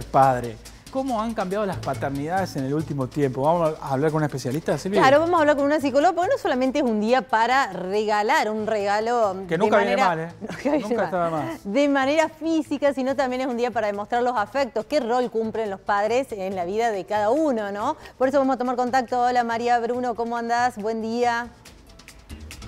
padre. ¿Cómo han cambiado las paternidades en el último tiempo? Vamos a hablar con una especialista, Silvia. Claro, vamos a hablar con una psicóloga, porque no solamente es un día para regalar, un regalo que nunca de manera, viene mal, ¿eh? Nunca, estaba mal. De manera física, sino también es un día para demostrar los afectos, qué rol cumplen los padres en la vida de cada uno, ¿no? Por eso vamos a tomar contacto. Hola María Bruno, ¿cómo andás? Buen día.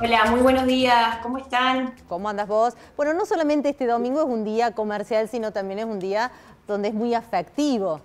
Hola, muy buenos días, ¿cómo están? ¿Cómo andas vos? Bueno, no solamente este domingo es un día comercial, sino también es un día donde es muy afectivo.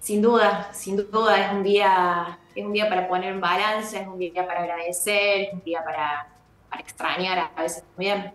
Sin duda, sin duda es un día, es un día para poner en balance, es un día para agradecer, es un día para, extrañar a veces también.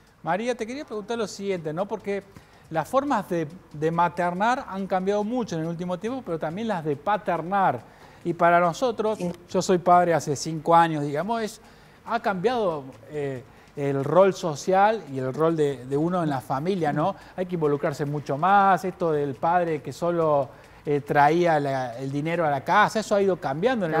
María, te quería preguntar lo siguiente, ¿no? Porque las formas de, de, maternar han cambiado mucho en el último tiempo, pero también las de paternar. Y para nosotros, yo soy padre hace cinco años, digamos, es, ha cambiado eh, el rol social y el rol de, uno en la familia, ¿no? Hay que involucrarse mucho más, esto del padre que solo eh, traía el dinero a la casa, eso ha ido cambiando en el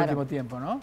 último tiempo, ¿no?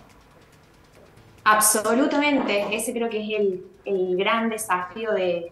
Absolutamente, ese creo que es el, gran desafío de,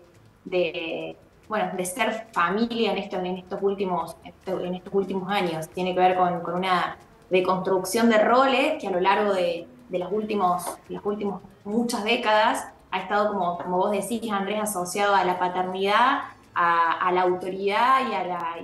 bueno, de ser familia en, esto, en, estos últimos, en estos últimos años. Tiene que ver con, una deconstrucción de roles que a lo largo de, las, últimos, las últimas muchas décadas ha estado, como, como vos decís, Andrés, asociado a la paternidad, a, la autoridad y a, la,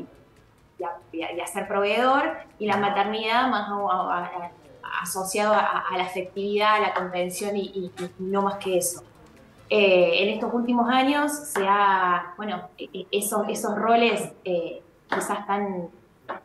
y a, ser proveedor, y la maternidad más asociado a, la afectividad, a la contención y, no más que eso. Eh, en estos últimos años se ha, bueno, e, e, esos, esos roles eh, quizás tan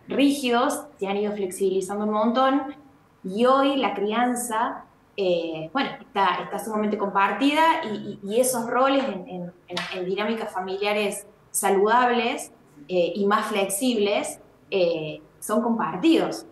rígidos se han ido flexibilizando un montón y hoy la crianza eh, bueno, está, está, sumamente compartida y, esos roles en, dinámicas familiares saludables eh, y más flexibles eh, son compartidos.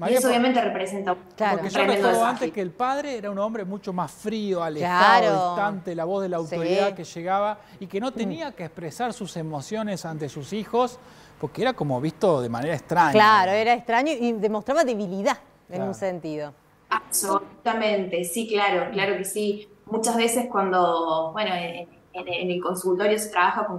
y eso obviamente representa claro. Porque yo recuerdo antes que el padre era un hombre mucho más frío, alejado, distante, la voz de la autoridad que llegaba y que no tenía que expresar sus emociones ante sus hijos porque era como visto de manera extraña. Claro, era extraño y demostraba debilidad en un sentido. Absolutamente, sí, claro, claro que sí. Muchas veces cuando, bueno, en, el consultorio se trabaja con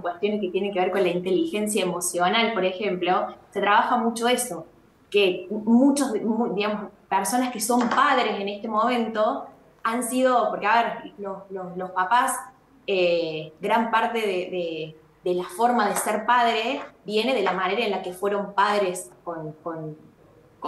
cuestiones que tienen que ver con la inteligencia emocional, por ejemplo, se trabaja mucho eso, que muchos, digamos, personas que son padres en este momento han sido, porque a ver, los, papás, eh, gran parte de, la forma de ser padre viene de la manera en la que fueron padres con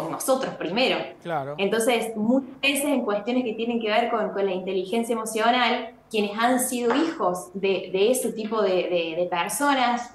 nosotros primero. Claro. Entonces, muchas veces en cuestiones que tienen que ver con, con la inteligencia emocional, quienes han sido hijos de, de ese tipo de, de, personas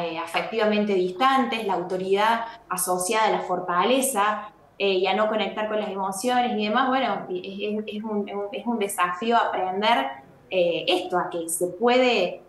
eh, afectivamente distantes, la autoridad asociada a la fortaleza eh, y a no conectar con las emociones y demás, bueno, es, es, un, es un, desafío aprender eh, esto, a que se puede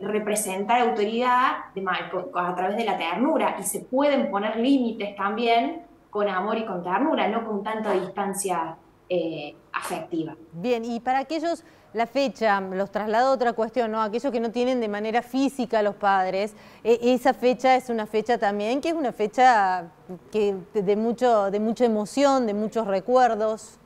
representar autoridad de, a través de la ternura y se pueden poner límites también con amor y con ternura, no con tanta distancia eh, afectiva. Bien, y para aquellos, la fecha, los traslado a otra cuestión, ¿no? Aquellos que no tienen de manera física a los padres, e, esa fecha es una fecha también que es una fecha que, de, mucho, de mucha emoción, de muchos recuerdos.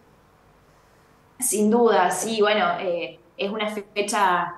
Sin duda, sí, bueno, eh, es una fecha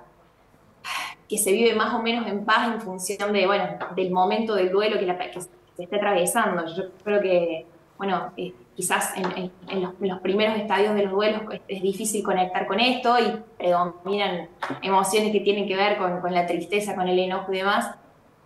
que se vive más o menos en paz en función de, bueno, del momento del duelo que, la, que se esté atravesando. Yo creo que, bueno, eh, quizás en, los, primeros estadios de los duelos es, difícil conectar con esto y predominan emociones que tienen que ver con, con, la tristeza, con el enojo y demás,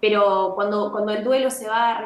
pero cuando, cuando el duelo se va